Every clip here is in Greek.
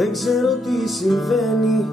Δεν ξέρω τι συμβαίνει.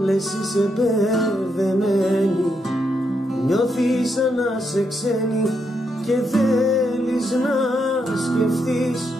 Λες είσαι μπερδεμένη. Νιώθεις σαν να σε ξένη Και θέλεις να σκεφτείς.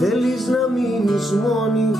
Θέλεις να μείνεις μόνη.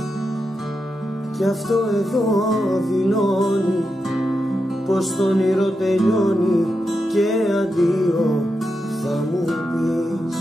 Κι αυτό εδώ δηλώνει Πως το όνειρο τελειώνει Και αντίο θα μου πεις.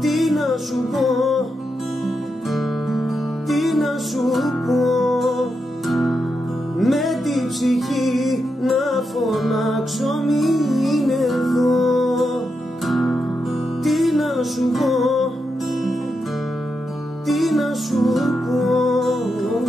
Τι να σου πω Τι να σου πω Με την ψυχή να φωνάξω μην εδώ. Τι να σου πω Τι να σου πω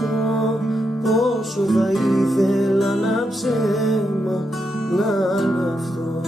Πόσο θα ήθελα να ψέμα να είναι αυτό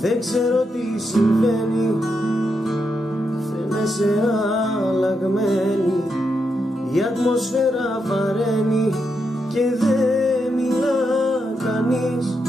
δεν ξέρω τι συμβαίνει Φαίνεσαι αλλαγμένη Η ατμοσφαίρα βαραίνει Και δεν μιλά κανείς.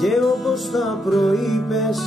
Και όπως τα προείπες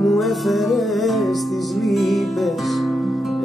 Μου έφερες τις λύπες.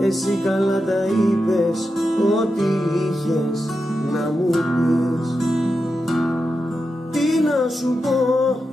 Εσύ καλά τα είπες Ό,τι είχες να μου πεις. Τι να σου πω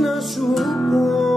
να σου πω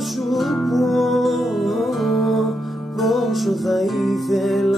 σου πω πόσο θα ήθελα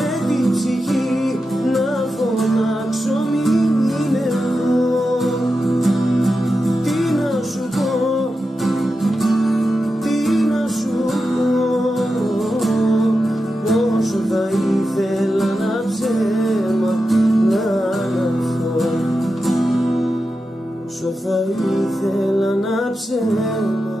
θα ήθελα να ψέμα να